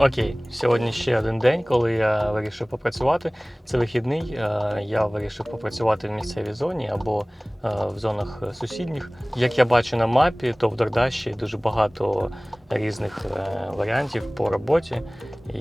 Окей, сьогодні ще один день, коли я вирішив попрацювати. Це вихідний. е, Я вирішив попрацювати в місцевій зоні або е, в зонах сусідніх. Як я бачу на мапі, то в Дордаші дуже багато різних е, варіантів по роботі. І,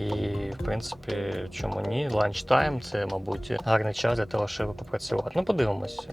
в принципі, чому ні? Ланчтайм це, мабуть, гарний час для того, щоб попрацювати. Ну, подивимось.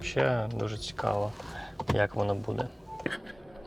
Взагалі дуже цікаво, як воно буде.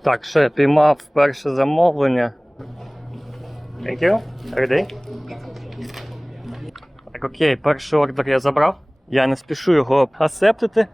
Так, я піймав перше замовлення. Thank you. Ready? Так, окей, перший ордер я забрав. Я не спішу його асептити.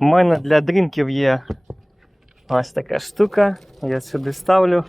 У мене для дрінків є ось така штука. Я сюди ставлю.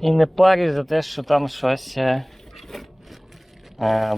І не парюсь за те, що там щось е, е,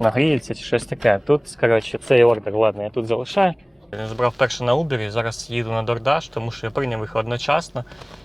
нагріється чи щось таке. Тут, коротше, цей ордер, ладно, я тут залишаю. Я забрав перше на Uber, зараз їду на DoorDash, тому що я прийняв їх одночасно.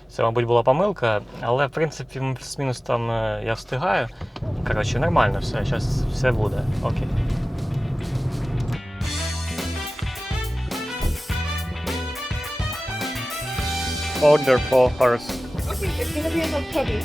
Це, мабуть, була помилка, але в принципі плюс-мінус там е, я встигаю. Коротше, нормально все, зараз все буде. Окей. Order for horse. Okay, it's gonna be in the cubby.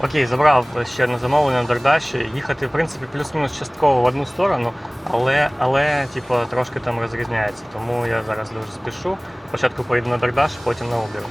Окей, забрав ще одне замовлення на Дордаші. Їхати, в принципі, плюс-мінус частково в одну сторону, але, але типу, трошки там розрізняється. Тому я зараз дуже спішу. Спочатку поїду на Дордаш, потім на Uber.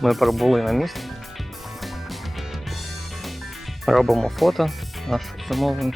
Ми пробули на місці. Робимо фото наших замовлень.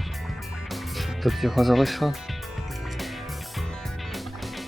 Тут його залишили.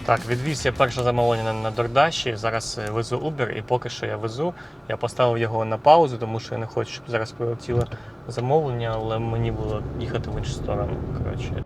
Так, відвіз я перше замовлення на, Дордаші. Зараз е, везу Uber, і поки що я везу. Я поставив його на паузу, тому що я не хочу, щоб зараз прилетіло замовлення, але мені було їхати в іншу сторону. Коротше.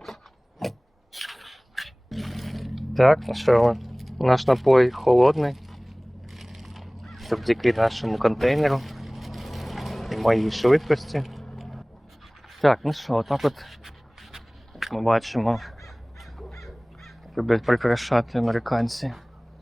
Так, ну що, наш напой холодний. Завдяки нашому контейнеру і моїй швидкості. Так, ну що, отак от ми бачимо люблять прикрашати американці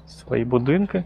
свої будинки.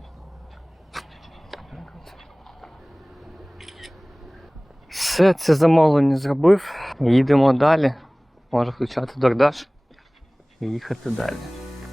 Все це замовлення зробив. Їдемо далі. Можу включати Дордаш і їхати далі.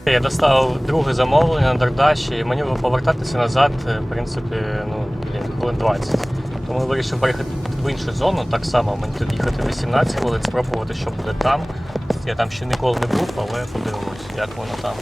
Я доставив друге замовлення на Дордаші, і мені повертатися назад, е, в принципі, ну, блін, хвилин 20. Тому я вирішив переїхати в іншу зону. Так само мені тут їхати 18 хвилин, спробувати, що буде там. Я там ще ніколи не був, але подивимось, як воно там.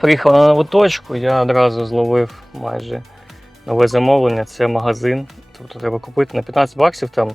Приїхав на нову точку, я одразу зловив майже нове замовлення. Це магазин. Тобто треба купити на 15 баксів там.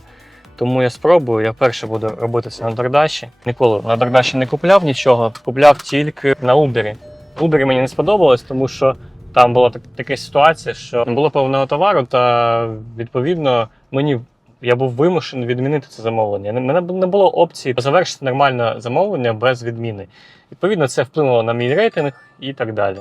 Тому я спробую. Я перше буду робити це на Дордаші. Ніколи на Дордаші не купляв нічого, купляв тільки на Убері. Убері мені не сподобалось, тому що там була так, така ситуація, що не було повного товару, та відповідно мені я був вимушений відмінити це замовлення. Мене не було опції завершити нормальне замовлення без відміни. Відповідно, це вплинуло на мій рейтинг і так далі.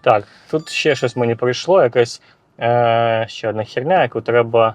Так, тут ще щось мені прийшло, якась е, ще одна херня, яку треба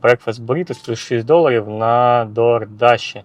Breakfast Burritos плюс 6 доларів на DoorDash.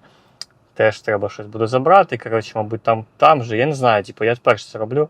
Теж треба щось буде забрати. Коротше, мабуть, там, там же, я не знаю, типу, я перше це роблю,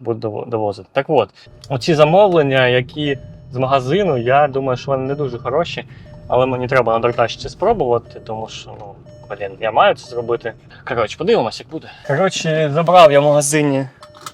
буду довозити. Так от, оці замовлення, які з магазину, я думаю, що вони не дуже хороші, але мені треба на DoorDash це спробувати, тому що, ну, блін, я маю це зробити. Коротше, подивимося, як буде. Коротше, забрав я в магазині,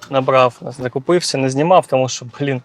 набрав, закупився, не знімав, тому що, блін,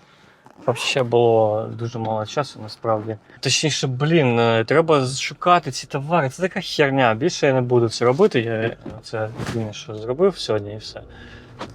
Взагалі було дуже мало часу насправді. Точніше, блін, е, треба шукати ці товари. Це така херня. Більше я не буду це робити. Я це єдине, що зробив сьогодні і все.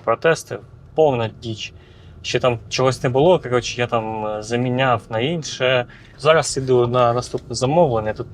Протести повна діч. Ще там чогось не було. Коротше, я там е, заміняв на інше. Зараз іду на наступне замовлення. Тут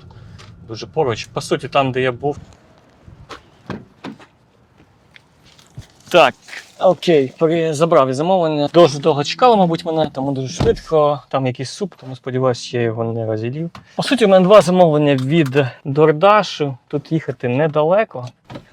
дуже поруч. По суті, там, де я був. Так, Окей, забрав і замовлення. Дуже довго чекали, мабуть, мене, тому дуже швидко. Там якийсь суп, тому сподіваюся, я його не розілів. По суті, у мене два замовлення від Дордашу. Тут їхати недалеко.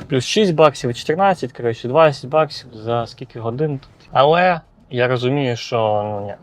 Плюс 6 баксів і 14, коротше, 20 баксів за скільки годин тут. Але я розумію, що ну ні.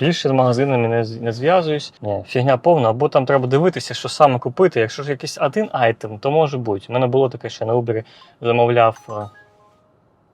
Більше з магазинами не, не зв'язуюсь. Ні, фігня повна, або там треба дивитися, що саме купити. Якщо ж якийсь один айтем, то може бути. У мене було таке, що на Uber замовляв.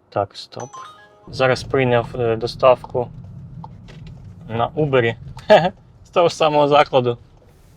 Так, стоп. Зараз прийняв е, доставку на Uber. того ж самого закладу.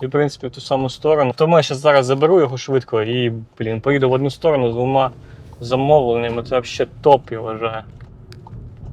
І, в принципі, в ту саму сторону. Тому я зараз заберу його швидко і, блін, поїду в одну сторону з двома замовленнями. Це взагалі топ, я вважаю.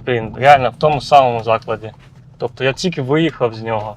Блін, реально в тому самому закладі. Тобто я тільки виїхав з нього,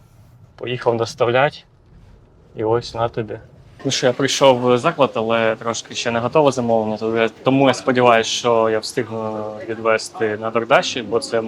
поїхав доставляти, і ось на тобі. Ну що, я прийшов в заклад, але трошки ще не готове замовлення. Тому я сподіваюся, що я встигну відвести на Дордаші, бо це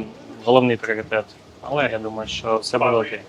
головний пріоритет. Але я думаю, що все буде окей.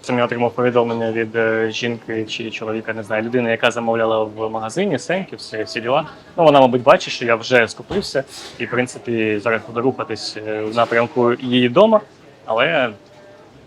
Це я отримав повідомлення від е, жінки чи чоловіка, не знаю, людини, яка замовляла в магазині Сеньків, всі, всі діла. Ну вона, мабуть, бачить, що я вже скупився, і в принципі зараз буду рухатись е, в напрямку її дома. Але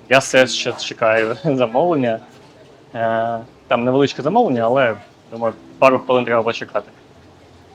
я все ще чекаю замовлення. Там невеличке замовлення, але думаю, пару хвилин треба почекати.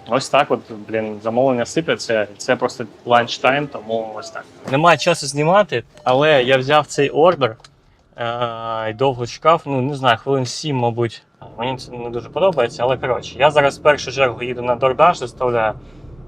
Ось так, от, блін, замовлення сипляться. Це просто ланч-тайм, тому ось так. Немає часу знімати, але я взяв цей ордер е- і довго чекав. Ну, не знаю, хвилин 7, мабуть. Мені це не дуже подобається, але коротше, я зараз в першу чергу їду на DoorDash, заставляю,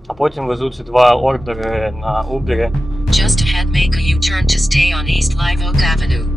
а потім везу ці два ордери на Uber. Just ahead, make a U-turn to stay on East Live Oak Avenue.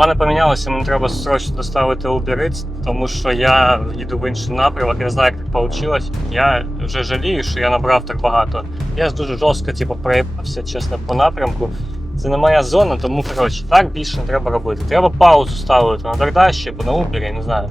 Плани помінялися, мені треба срочно доставити Uber Eats, тому що я їду в інший напрямок, я не знаю, як так вийшло. Я вже жалію, що я набрав так багато. Я дуже жорстко типу, проїбався, чесно, по напрямку. Це не моя зона, тому коротше, так більше не треба робити. Треба паузу ставити на Дордаші або на Uber, я не знаю.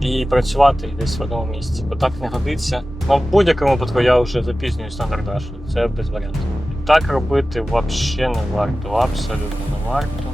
І працювати десь в одному місці, бо так не годиться. Ну, в будь-якому випадку я вже запізнююсь на Дордашу. Це без варіантів. Так робити взагалі не варто, абсолютно не варто.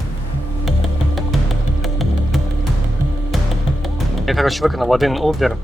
Я, коротше, виконав один Uber,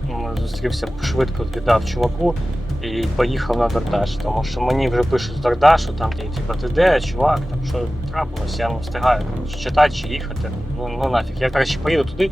зустрівся швидко, віддав чуваку і поїхав на Дордаш. Тому що мені вже пишуть з Дордашу, там ти, типу, ти де, чувак, там що трапилось, я не встигаю читати чи їхати. Ну, ну нафіг. Я коротше поїду туди,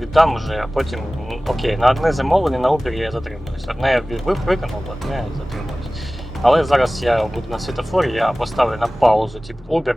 віддам уже, а потім, ну, окей, на одне замовлення на Uber я затримуюсь. Одне виконав, одне затримуюсь. Але зараз я буду на світофорі, я поставлю на паузу, типу Uber,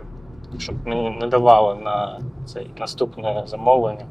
щоб мені не давало на цей наступне замовлення.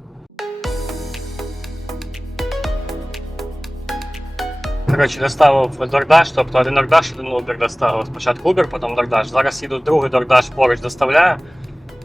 Коротше, доставив DoorDash, тобто один DoorDash, один Uber доставив. Спочатку Uber, потім DoorDash. Зараз їду другий DoorDash поруч доставляю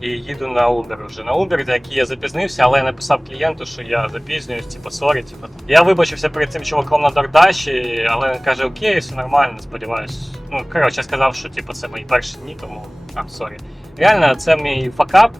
і їду на Uber вже. На Uber, за який я запізнився, але я написав клієнту, що я запізнююсь, типу, сорі, типу. Я вибачився перед цим чуваком на DoorDash, але він каже, окей, все нормально, сподіваюсь. Ну, коротше, я сказав, що типу, це мої перші дні, тому а, сорі. Реально, це мій факап,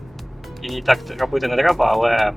і так робити не треба, але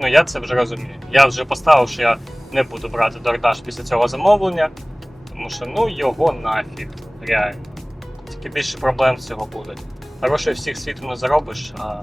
ну, я це вже розумію. Я вже поставив, що я не буду брати DoorDash після цього замовлення, тому що ну його нафіг, реально. Тільки більше проблем з цього буде. Грошей всіх світу не заробиш, а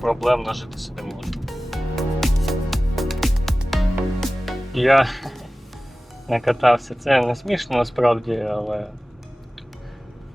проблем нажити собі можна. Я не катався. Це не смішно насправді, але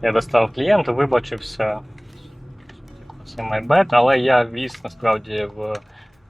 я достав клієнта, вибачився. Це MyBet, але я віз насправді в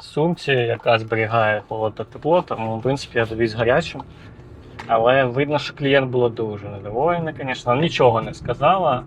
сумці, яка зберігає холод та тепло, тому в принципі я довіз гарячим. Але видно, що клієнт було дуже недоволений, звісно. Нічого не сказала.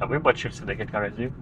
Я вибачився декілька разів.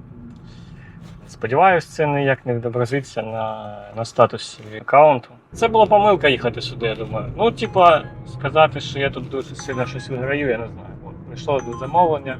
Сподіваюсь, це ніяк не відобразиться на, на статусі аккаунту. Це була помилка їхати сюди, я думаю. Ну, типа, сказати, що я тут дуже сильно щось виграю, я не знаю. От, прийшло до замовлення.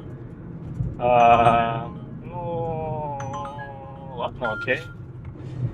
А, ну, ладно, окей.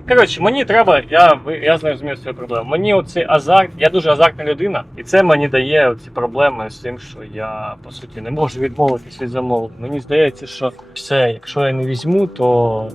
Коротше, мені треба, я, я зрозумів свою проблему. Мені оцей азарт, я дуже азартна людина, і це мені дає ці проблеми з тим, що я по суті не можу відмовитись від замовлень. Мені здається, що все, якщо я не візьму, то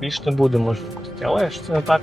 більш не буде можливості. Але ж це не так.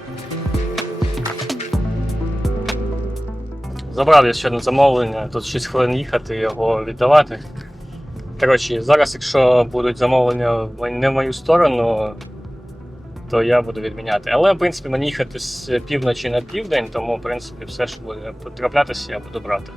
Забрав я ще одне замовлення, тут 6 хвилин їхати, його віддавати. Коротше, зараз, якщо будуть замовлення не в мою сторону, то я буду відміняти. Але, в принципі, мені їхати з півночі на південь, тому, в принципі, все, що буде потраплятися, я буду брати.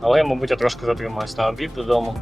Але, мабуть, я трошки затримаюсь на обід додому.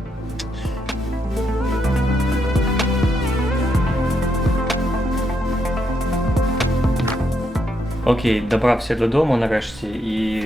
Окей, добрався додому нарешті і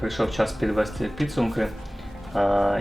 прийшов час підвести підсумки.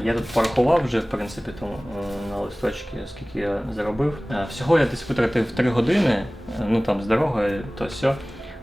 Я тут порахував вже, в принципі, тому, е, на листочки, скільки я заробив. Е, Всього я десь витратив 3 години, е, ну там з дорогою, то все.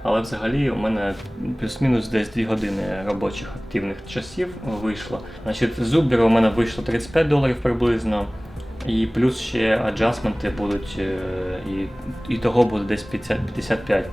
Але взагалі у мене плюс-мінус десь 2 години робочих активних часів вийшло. Значить, з Uber у мене вийшло 35 доларів приблизно. І плюс ще аджастменти будуть, і, і того буде десь 50, 55.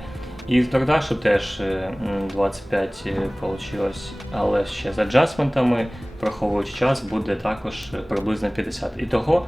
І з DoorDash теж е, 25 вийшло, але ще з аджастментами, враховуючи час, буде також е, приблизно 50. І того,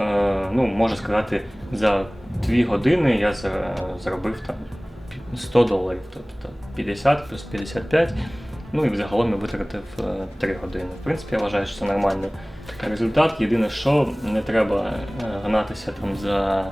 е, ну, можна сказати, за 2 години я заробив там 100 доларів, тобто 50 плюс 55. Ну і взагалом я витратив 3 години. В принципі, я вважаю, що це нормальний результат. Єдине, що не треба е, гнатися там за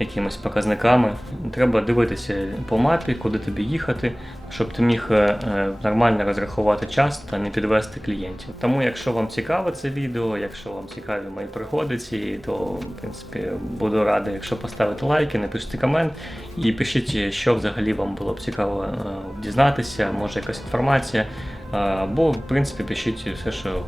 якимись показниками. Треба дивитися по мапі, куди тобі їхати, щоб ти міг е, е, нормально розрахувати час та не підвести клієнтів. Тому, якщо вам цікаве це відео, якщо вам цікаві мої пригоди ці, то в принципі буду радий, якщо поставите лайки, напишіть комент і пишіть, що взагалі вам було б цікаво е, дізнатися, може якась інформація. Або, в принципі, пишіть все, що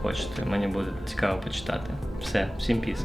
хочете. Мені буде цікаво почитати. Все, всім піс.